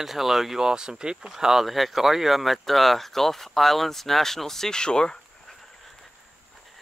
And hello, you awesome people. How the heck are you? I'm at uh, Gulf Islands National Seashore.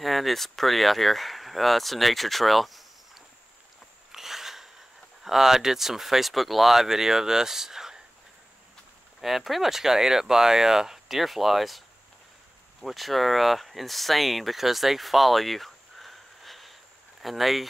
And it's pretty out here. Uh, it's a nature trail. I did some Facebook Live video of this. And pretty much got ate up by uh, deer flies. Which are uh, insane because they follow you. And they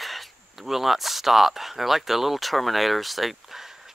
will not stop. They're like the little terminators. They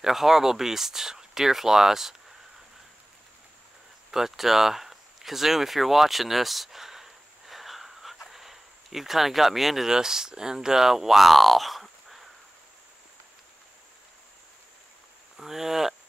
they're horrible beasts, deer flies. But, uh, Kazoom, if you're watching this, you kind of got me into this, and, uh, wow.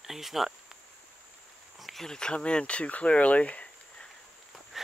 He's not gonna come in too clearly.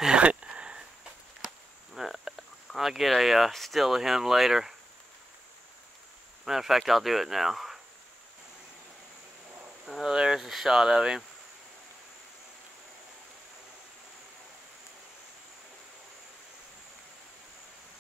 I'll get a uh, still of him later. Matter of fact, I'll do it now. Oh, there's a shot of him.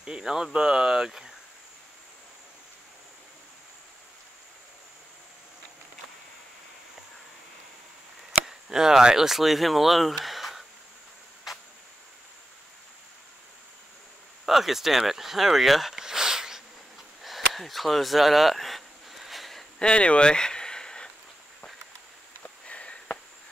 Eating on a bug. Alright, let's leave him alone. Focus, damn it. There we go. Close that up. Anyway.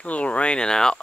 A little raining out.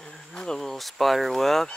And another little spider web,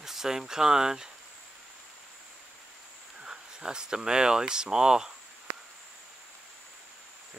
the same kind. That's the male, he's small.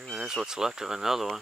There's what's left of another one.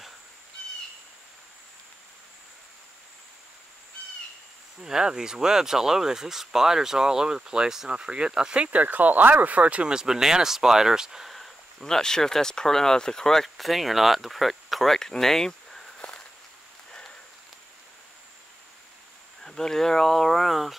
Have these webs all over this. These spiders are all over the place, and I forget. I think they're called. I refer to them as banana spiders. I'm not sure if that's uh, the correct thing or not. The correct name. But they're all around.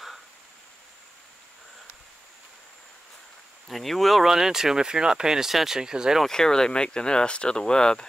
And you will run into them if you're not paying attention because they don't care where they make the nest or the web.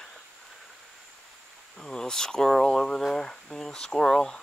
A little squirrel over there being a squirrel.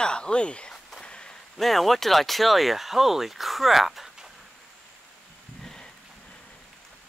Golly. Man, what did I tell you? Holy crap.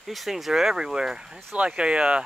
These things are everywhere. It's like a, uh,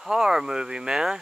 horror movie, man.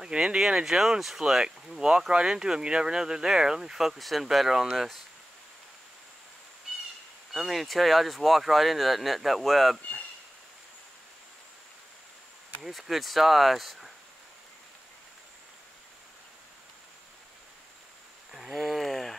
Like an Indiana Jones flick. You walk right into them, you never know they're there. Let me focus in better on this. I mean to tell you, I just walked right into that net, that web. It's good size. Yeah.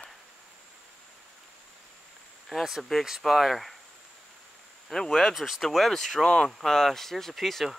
That's a big spider. And the webs are the web is strong. Uh, here's a piece of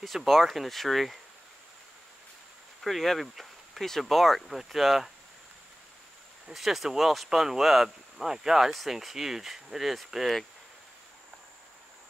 piece of bark in the tree. Pretty heavy piece of bark, but uh, it's just a well spun web. My God, this thing's huge. It is big.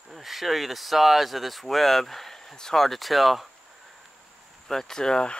I'll show you the size of this web. It's hard to tell. But uh,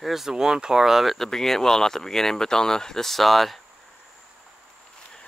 here's the one part of it, the beginning, well not the beginning, but on the this side.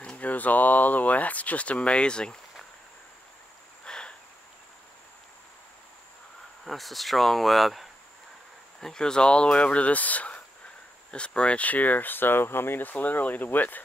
It goes all the way. That's just amazing. That's a strong web. It goes all the way over to this this branch here. So, I mean, it's literally the width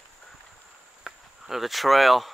of the trail.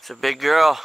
It's a big girl.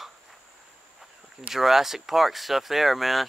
Fucking Jurassic Park stuff there, man.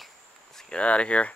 Let's get out of here.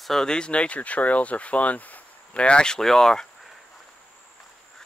So these nature trails are fun. They actually are.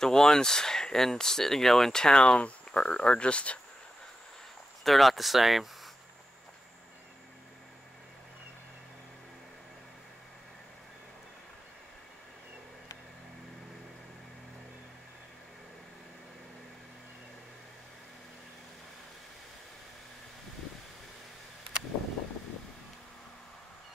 The ones in you know in town are, are just they're not the same.